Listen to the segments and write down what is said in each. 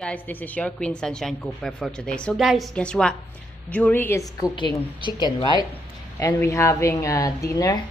Guys, this is your Queen Sunshine Cooper for today. So guys, guess what? Jury is cooking chicken, right? And we having uh, dinner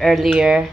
earlier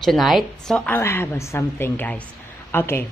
tonight. So I'll have a something, guys. Okay,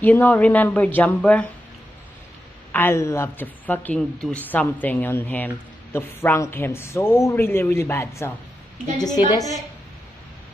you know, remember Jumper? I love to fucking do something on him to frank him so really, really bad. So, did you see this?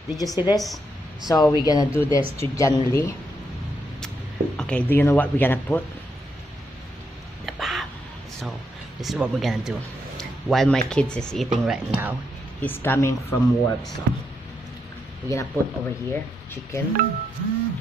Did you see this? So we're gonna do this to Jan Lee. Okay, do you know what we're gonna put? The bomb. So this is what we're gonna do. While my kids is eating right now, he's coming from work. So we're gonna put over here chicken,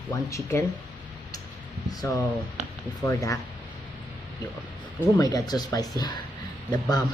one chicken. So before that, you, oh my god, so spicy. The bomb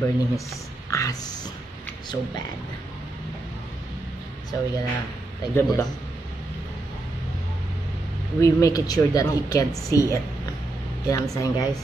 burning his ass so bad. So we're gonna take this. We make it sure that he can't see it. You know what I'm saying, guys?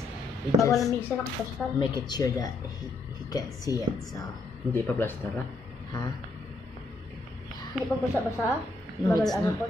We just make it sure that he, he can't see it. So, Hindi pa plaster ah. ha? Hindi pag basa-basa. No, Bawal it's ano not. po.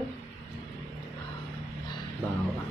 Bawa.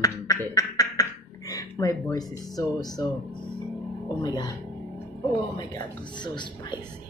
Hindi. My voice is so, so, oh my god. Oh my god, it's so spicy.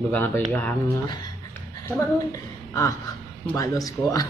Baga nga pa yung hang nga. Tama nun. Ah, balos ko ah.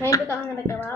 Ngayon po tayo na nagtawa.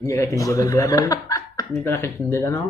Hindi ka ba boy? Hindi ka nakitindil ano?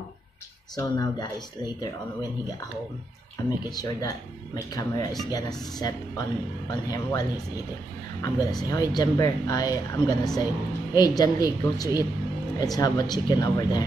So now guys, later on when he got home, I'm making sure that my camera is gonna set on on him while he's eating. I'm gonna say, Hey Jumper, I I'm gonna say, Hey Janli, go to eat. Let's have a chicken over there.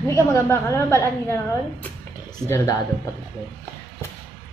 Hindi ka magamba ka. Alam mo, balaan nila na ron. Hindi na daado pati.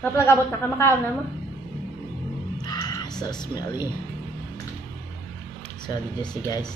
Kapag abot na ka, makaon na mo. ah, so smelly. So did you see guys?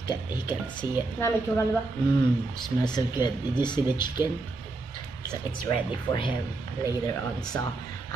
He can he can see it. Na may tsura, di ba? Mmm, smells so good. Did you see the chicken? So it's ready for him later on. So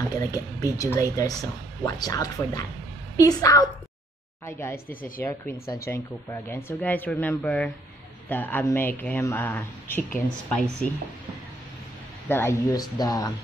I'm gonna get video later. So watch out for that. Peace out. Hi guys, this is your Queen Sunshine Cooper again. So guys, remember that I make him a chicken spicy. That I use the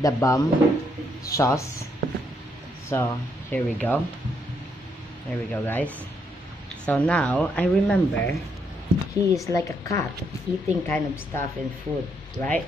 the bum sauce. So here we go. Here we go, guys. So now I remember he is like a cat eating kind of stuff and food, right?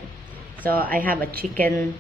So I have a chicken,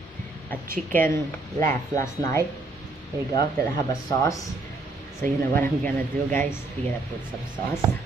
a chicken left last night. there you go. That I have a sauce. So you know what I'm gonna do, guys? We're gonna put some sauce, a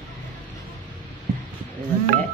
little bit.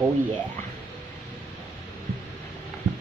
Oh yeah.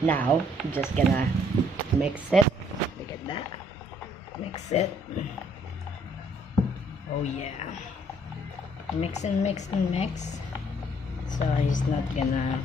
Now, I'm just gonna mix it. Look at that. Mix it. Oh yeah. Mix and mix and mix. So he's not gonna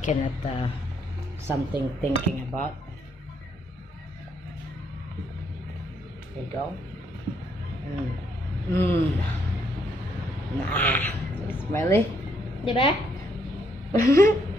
cannot uh, something thinking about. There you go. Mmm. Mmm. Nah. Smelly. Ba? Tabi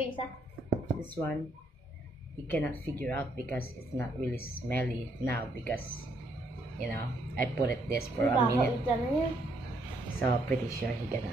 isa. this one you cannot figure out because it's not really smelly now because you know I put it this for a minute Ito na yun. so pretty sure he gonna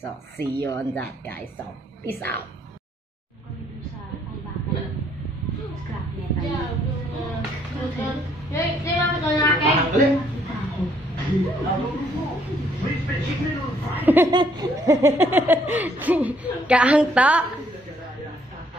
so see you on that guys so peace out kaangta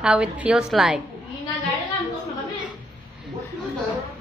how it feels like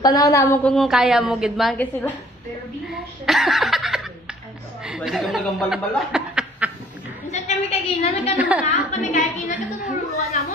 tanaw na mo kung kaya mo gidman kasi sila Pwede kang nagambal-bala. Minsan kami kay Gina, nagkano na. Kami kay Gina, katutulungan na mo.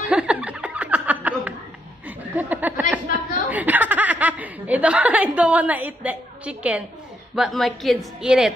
Nice stop no? ito I don't wanna eat that chicken but my kids eat it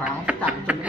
ko yo. Makakakita ko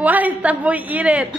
Why is the boy eat it?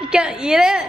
you can't eat it.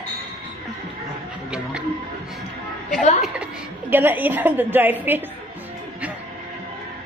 Diba? You gonna eat the dry fish.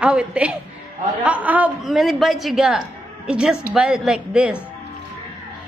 How it taste? How, how many bites you got? You just bite it like this.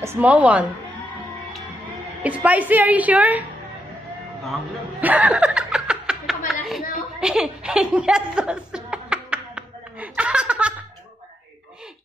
A small one. It's spicy, are you sure? Nakang lang. May kamalaki na oh. It got so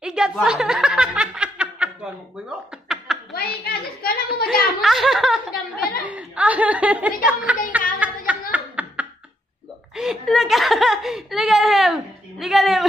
It got so ko? Why, kadas ka na mo madamo. Madamber. Medyo mo dahil ka na to dyan, no? look at look at him. Look at him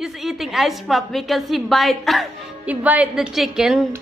he's eating ice pop because he bite he bite the chicken.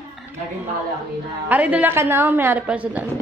Ari dula ka na, oh, may ari pa sa daan.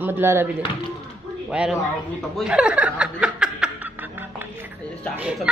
Madlara bili. Wala. Buta boy. Sakit sa.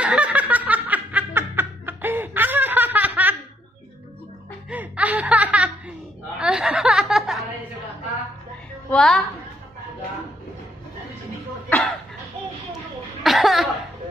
Wa?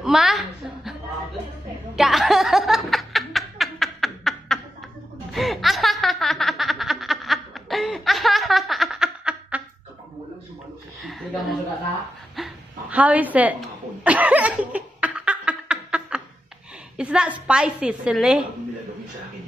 Ma? Ka. How is it? it's not spicy, silly.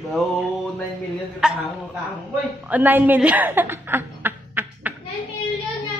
No, 9 million yung kahang kahang boy. Oh, 9 million. 9 million nga.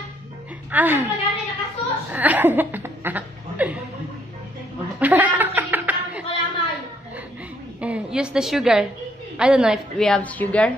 ah. Magkano na kasos? Kailangan kalimutan mo kalamay. Use the sugar. I don't know if we have sugar.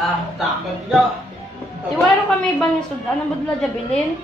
Ah, takot nyo. Kami ibang sudan. Ano ba dila jabilin?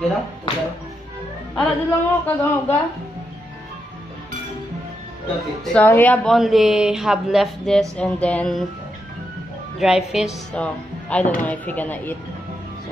Gano'n? Ara dila nga kagang uga. So we have only have left this and then dry fish. So I don't know if we're gonna eat. So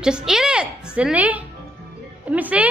just eat it, silly. Let me see.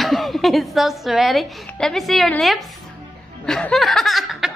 it's so sweaty. Let me see your lips.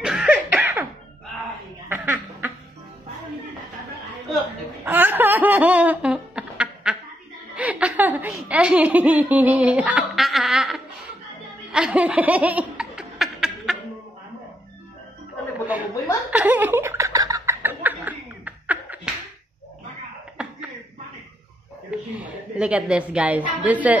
Look at this, guys. This is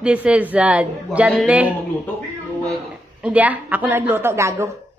this is uh, Janle. Hindi ah, ako nagluto, gago.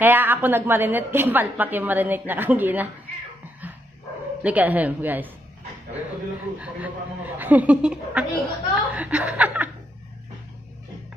Kaya ako nagmarinate kay palpak yung marinate na kanggina. Look at him, guys.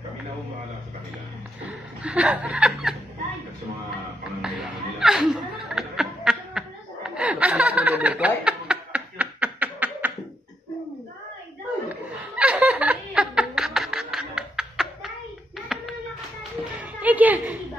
Kami na bahala sa kanila. At sa mga pangangailangan nila.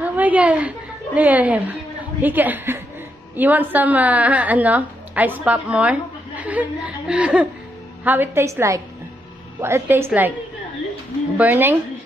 Oh my god. Look at him. He can. You want some uh, ano, ice pop more? How it tastes like? What it tastes like? Burning?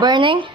Burning?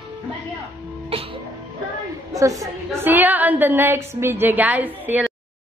So see you on the next video, guys. See you.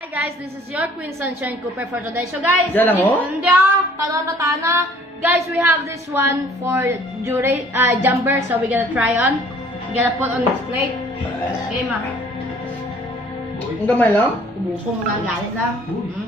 Hi guys, this is your Queen Sunshine Cooper for today. So guys, Diyan lang, hindi tana na tana. Guys, we have this one for jury, uh, jumper, so we're gonna try on. We're gonna put on this plate. Okay, ma. Ang gamay lang? Ubuso mo lang, galit lang. Mm.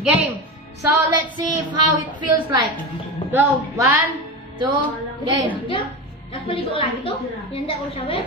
Game. So, let's see how it feels like. Go. One, two, game. Yeah. Tapos maligo lang ito. Yanda ko siya, weh.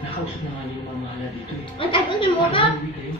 Nakausap na nga niyo yung mga mahala dito eh. Ang tapos yung. Uwi kayo.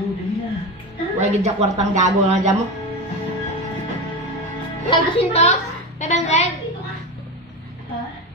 Oo, dali na. Wala gid kwartang gago nga dyan mo. Lagusin to. Kadanggan. Siga!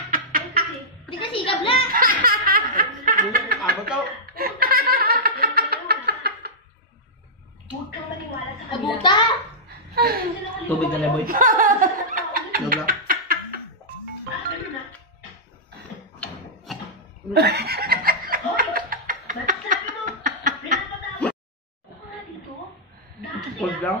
Hold down.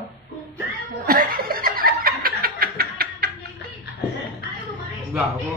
Gago.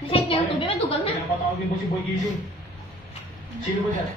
Kasi yung tubig, matugang na. Pinapatawagin mo si Boy Gising. Sino ba yan?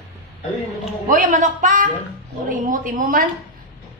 Ayun, yung mata mo. Boy, yung manok pa! Uri mo, timo man.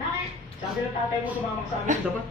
Bakit? Sabi tatay mo sumamak sa amin. Dapat?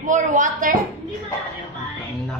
More water. Hindi mo na.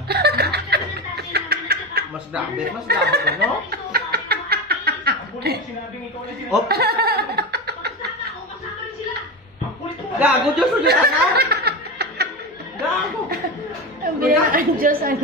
Mas dapat, mas dapat, ano? Sinabing ikaw na sila. Op! Gago, Diyos, Diyos, ano? Gago! Bilang ang Diyos ang...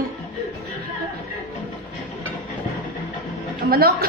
Ang manok.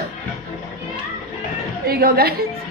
There you go, guys.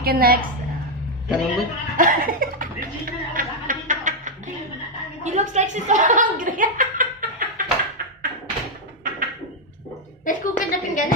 Chicken next. He looks like she's so hungry. Let's cook it pinggan.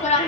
Ko lang.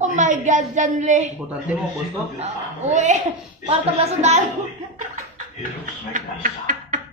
oh my God, Janle. Importante mo, gusto? Uy, parang na sundan.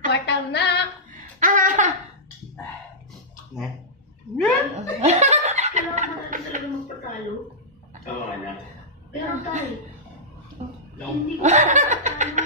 Portal na. Ah, Ne? Tawa niya. Pero tayo. No. Hindi ko natalo.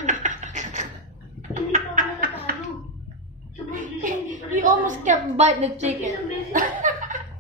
Hindi pa you almost kept bite the chicken.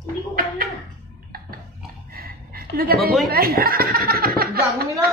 Hindi ko kaya. Look at Baboy. this. Gago nila!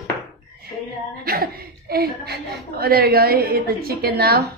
oh, there you go. You eat the chicken now.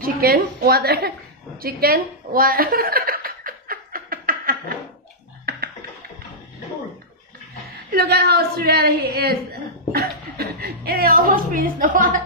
Chicken, water. Chicken, what? Look at how sweaty he is. and he almost finished the one.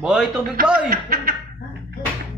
Boy, tubig boy!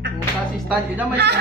Yung assistant, yun naman siya.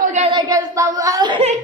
oh God, I can't stop laughing.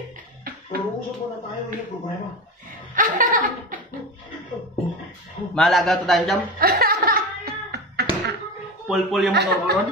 Pag-uusap mo na tayo yung problema. Malaga to tayo jam. Pul-pul yung motor ko ron.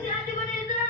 Si Ate Vanessa.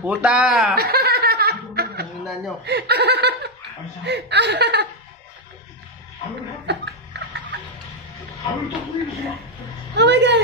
Puta! Ang nyo. Oh my God.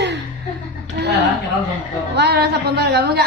Wala nasa punta ka. Mga...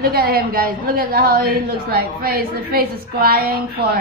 Look at him, guys. Look at how he looks like. Face, the face is crying for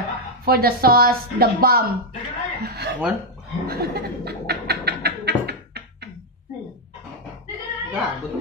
for the sauce, the bum. What? Gago to.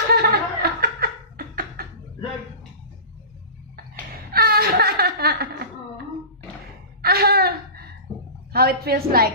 how it feels like.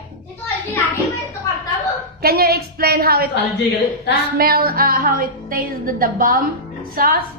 Can you explain how it smell, uh, how it tastes the, the bum sauce?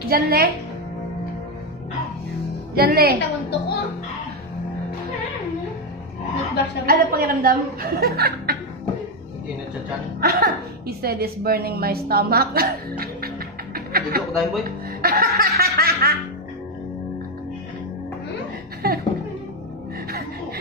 Janle? Janle? Ano pakiramdam? Hindi na chan. he said it's burning my stomach. Dito ko tayo boy.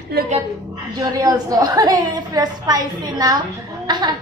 Look at Jury also. feels spicy now.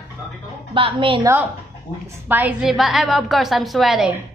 but me, no. Spicy, but I, of course I'm sweating.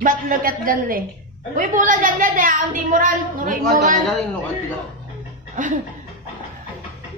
But look at Janle. Uy, bula Janle, de, ang timuran. Nuray muran.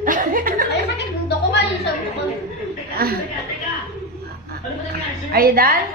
Ay, sakit. Gundo ko ko? Are you done?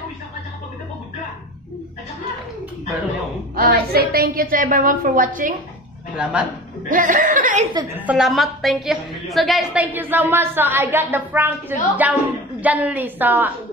Uh, say thank you to everyone for watching. Salamat. Salamat, thank you. So guys, thank you so much. So I got the Frank to Jan Janly. So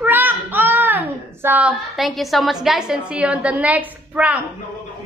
rock on! So, thank you so much guys and see you on the next prank.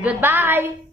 Goodbye!